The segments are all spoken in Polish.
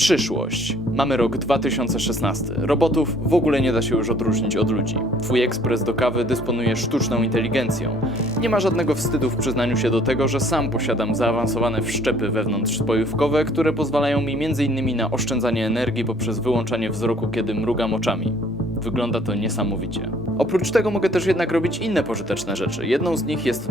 Przyszłość. Mamy rok 2016. Robotów w ogóle nie da się już odróżnić od ludzi. Twój ekspres do kawy dysponuje sztuczną inteligencją. Nie ma żadnego wstydu w przyznaniu się do tego, że sam posiadam zaawansowane wszczepy wewnątrzspojówkowe, które pozwalają mi m.in. na oszczędzanie energii poprzez wyłączanie wzroku, kiedy mrugam oczami. Wygląda to niesamowicie. Oprócz tego mogę też jednak robić inne pożyteczne rzeczy. Jedną z nich jest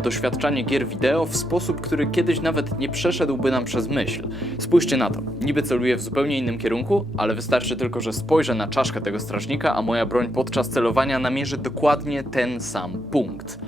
doświadczanie gier wideo w sposób, który kiedyś nawet nie przeszedłby nam przez myśl. Spójrzcie na to. Niby celuję w zupełnie innym kierunku, ale wystarczy tylko, że spojrzę na czaszkę tego strażnika, a moja broń podczas celowania namierzy dokładnie ten sam punkt.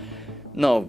No,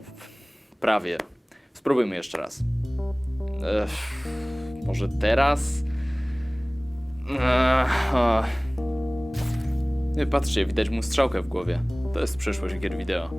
prawie. Spróbujmy jeszcze raz. Ech, może teraz? Ech, Patrzcie, widać mu strzałkę w głowie. To jest przyszłość gier wideo.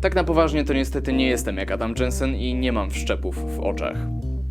Tak na poważnie to niestety nie jestem jak Adam Jensen i nie mam wszczepów w oczach.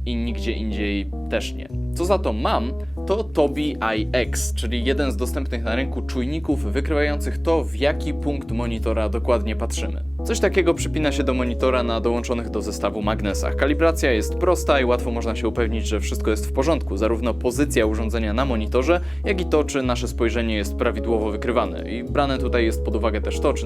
I nigdzie indziej też nie. Co za to mam, to Tobii IX, czyli jeden z dostępnych na rynku czujników wykrywających to, w jaki punkt monitora dokładnie patrzymy. Coś takiego przypina się do monitora na dołączonych do zestawu magnesach. Kalibracja jest prosta i łatwo można się upewnić, że wszystko jest w porządku, zarówno pozycja urządzenia na monitorze, jak i to, czy nasze spojrzenie jest prawidłowo wykrywane. I brane tutaj jest pod uwagę też to, czy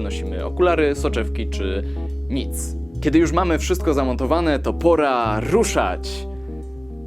nosimy okulary, soczewki, czy nic. Kiedy już mamy wszystko zamontowane, to pora ruszać!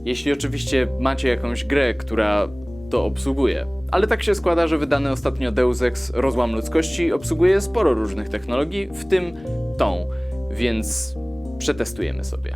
Jeśli oczywiście macie jakąś grę, która to obsługuje. Ale tak się składa, że wydany ostatnio Deus Ex Rozłam Ludzkości obsługuje sporo różnych technologii, w tym tą, więc przetestujemy sobie.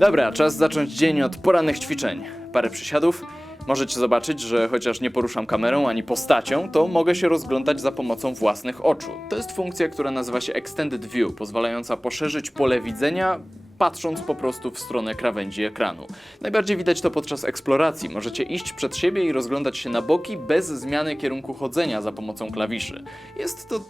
Dobra, czas zacząć dzień od porannych ćwiczeń. Parę przysiadów. Możecie zobaczyć, że chociaż nie poruszam kamerą ani postacią, to mogę się rozglądać za pomocą własnych oczu. To jest funkcja, która nazywa się Extended View, pozwalająca poszerzyć pole widzenia, patrząc po prostu w stronę krawędzi ekranu. Najbardziej widać to podczas eksploracji. Możecie iść przed siebie i rozglądać się na boki bez zmiany kierunku chodzenia za pomocą klawiszy. Jest to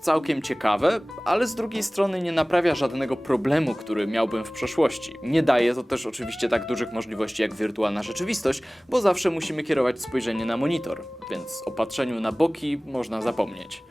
całkiem ciekawe, ale z drugiej strony nie naprawia żadnego problemu, który miałbym w przeszłości. Nie daje to też oczywiście tak dużych możliwości jak wirtualna rzeczywistość, bo zawsze musimy kierować spojrzenie na monitor, więc o patrzeniu na boki można zapomnieć.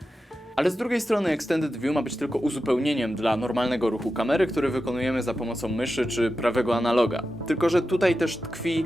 Ale z drugiej strony Extended View ma być tylko uzupełnieniem dla normalnego ruchu kamery, który wykonujemy za pomocą myszy czy prawego analoga. Tylko, że tutaj też tkwi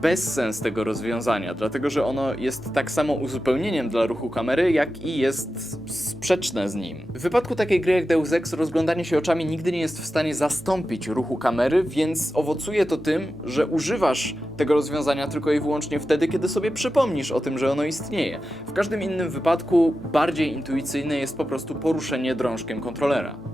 bezsens tego rozwiązania, dlatego że ono jest tak samo uzupełnieniem dla ruchu kamery, jak i jest sprzeczne z nim. W wypadku takiej gry jak Deus Ex rozglądanie się oczami nigdy nie jest w stanie zastąpić ruchu kamery, więc owocuje to tym, że używasz tego rozwiązania tylko i wyłącznie wtedy, kiedy sobie przypomnisz o tym, że ono istnieje. W każdym innym wypadku bardziej intuicyjne jest po prostu poruszenie drążkiem kontrolera.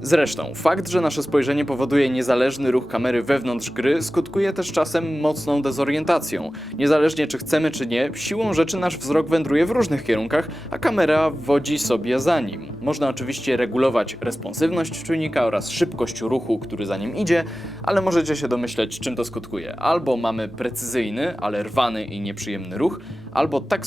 Zresztą, fakt, że nasze spojrzenie powoduje niezależny ruch kamery wewnątrz gry, skutkuje też czasem mocną dezorientacją. Niezależnie czy chcemy czy nie, siłą rzeczy nasz wzrok wędruje w różnych kierunkach, a kamera wodzi sobie za nim. Można oczywiście regulować responsywność czujnika oraz szybkość ruchu, który za nim idzie, ale możecie się domyśleć, czym to skutkuje. Albo mamy precyzyjny, ale rwany i nieprzyjemny ruch, albo tak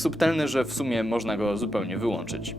subtelny, że w sumie można go zupełnie wyłączyć.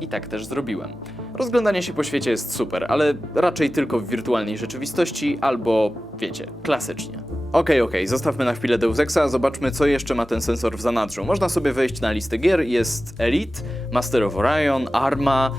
I tak też zrobiłem. Rozglądanie się po świecie jest super, ale raczej tylko w wirtualnej rzeczywistości albo, wiecie, klasycznie. Okej, okej, zostawmy na chwilę Deus Exa, zobaczmy co jeszcze ma ten sensor w zanadrzu. Można sobie wejść na listę gier, jest Elite, Master of Orion, Arma,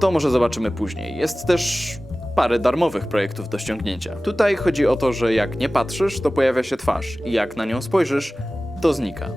to może zobaczymy później. Jest też parę darmowych projektów do ściągnięcia. Tutaj chodzi o to, że jak nie patrzysz, to pojawia się twarz i jak na nią spojrzysz, to znika.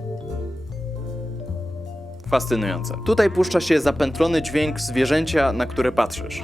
Fascynujące. Tutaj puszcza się zapętlony dźwięk zwierzęcia, na które patrzysz.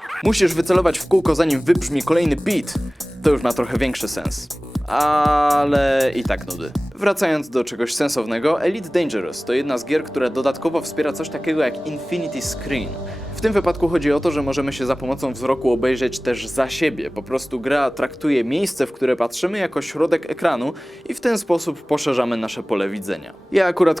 Musisz wycelować w kółko, zanim wybrzmi kolejny beat. To już ma trochę większy sens. Ale i tak nudy. Wracając do czegoś sensownego, Elite Dangerous to jedna z gier, która dodatkowo wspiera coś takiego jak Infinity Screen. W tym wypadku chodzi o to, że możemy się za pomocą wzroku obejrzeć też za siebie. Po prostu gra traktuje miejsce, w które patrzymy, jako środek ekranu i w ten sposób poszerzamy nasze pole widzenia. Ja akurat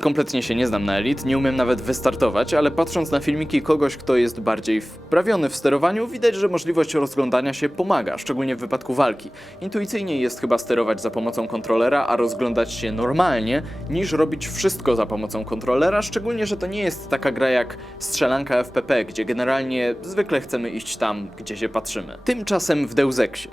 kompletnie się nie znam na Elite, nie umiem nawet wystartować, ale patrząc na filmiki kogoś, kto jest bardziej wprawiony w sterowaniu, widać, że możliwość rozglądania się pomaga, szczególnie w wypadku walki. Intuicyjniej jest chyba sterować za pomocą kontrolera, a rozglądać się normalnie, niż robić wszystko za pomocą kontrolera, szczególnie, że to nie jest taka gra jak strzelanka FPP, gdzie generalnie zwykle chcemy iść tam, gdzie się patrzymy. Tymczasem w Deus Exie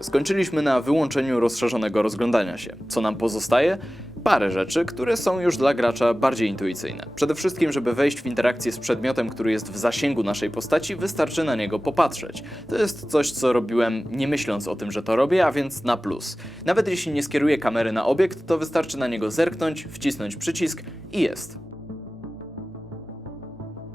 skończyliśmy na wyłączeniu rozszerzonego rozglądania się. Co nam pozostaje? Parę rzeczy, które są już dla gracza bardziej intuicyjne. Przede wszystkim, żeby wejść w interakcję z przedmiotem, który jest w zasięgu naszej postaci, wystarczy na niego popatrzeć. To jest coś, co robiłem nie myśląc o tym, że to robię, a więc na plus. Nawet jeśli nie skieruję kamery na obiekt, to wystarczy na niego zerknąć, wcisnąć przycisk i jest.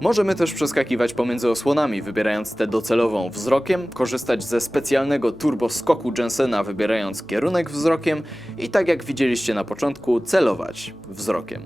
Możemy też przeskakiwać pomiędzy osłonami, wybierając tę docelową wzrokiem, korzystać ze specjalnego turbo skoku Jensena, wybierając kierunek wzrokiem i tak jak widzieliście na początku, celować wzrokiem.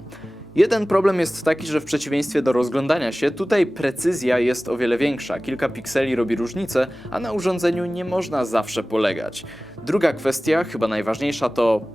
Jeden problem jest taki, że w przeciwieństwie do rozglądania się, tutaj precyzja jest o wiele większa. Kilka pikseli robi różnicę, a na urządzeniu nie można zawsze polegać. Druga kwestia, chyba najważniejsza, to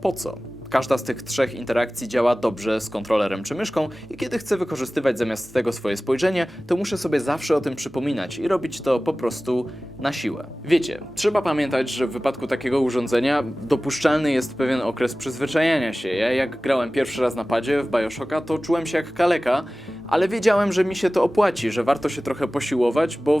po co? Każda z tych trzech interakcji działa dobrze z kontrolerem czy myszką i kiedy chcę wykorzystywać zamiast tego swoje spojrzenie, to muszę sobie zawsze o tym przypominać i robić to po prostu na siłę. Wiecie, trzeba pamiętać, że w wypadku takiego urządzenia dopuszczalny jest pewien okres przyzwyczajania się. Ja jak grałem pierwszy raz na padzie w Bioshocka, to czułem się jak kaleka, ale wiedziałem, że mi się to opłaci, że warto się trochę posiłować, bo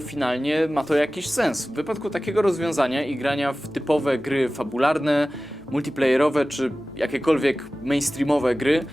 finalnie ma to jakiś sens. W wypadku takiego rozwiązania i grania w typowe gry fabularne, multiplayerowe czy jakiekolwiek mainstreamowe gry,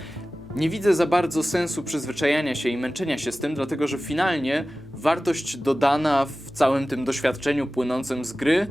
nie widzę za bardzo sensu przyzwyczajania się i męczenia się z tym, dlatego że finalnie wartość dodana w całym tym doświadczeniu płynącym z gry,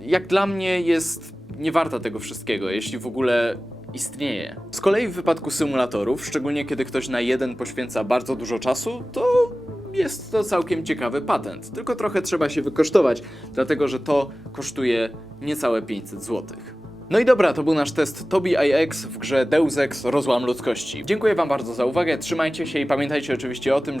jak dla mnie, jest niewarta tego wszystkiego, jeśli w ogóle istnieje. Z kolei w wypadku symulatorów, szczególnie kiedy ktoś na jeden poświęca bardzo dużo czasu, to jest to całkiem ciekawy patent. Tylko trochę trzeba się wykosztować, dlatego że to kosztuje niecałe 500 złotych. No i dobra, to był nasz test Tobii IX w grze Deus Ex Rozłam Ludzkości. Dziękuję Wam bardzo za uwagę, trzymajcie się i pamiętajcie oczywiście o tym,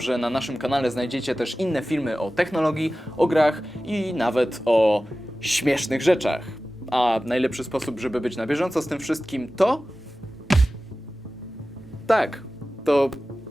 że na naszym kanale znajdziecie też inne filmy o technologii, o grach i nawet o śmiesznych rzeczach. A najlepszy sposób, żeby być na bieżąco z tym wszystkim to... Tak, to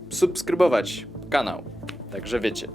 subskrybować kanał. Także wiecie.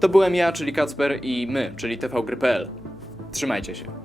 To byłem ja, czyli Kacper i my, czyli tvgry.pl. Trzymajcie się.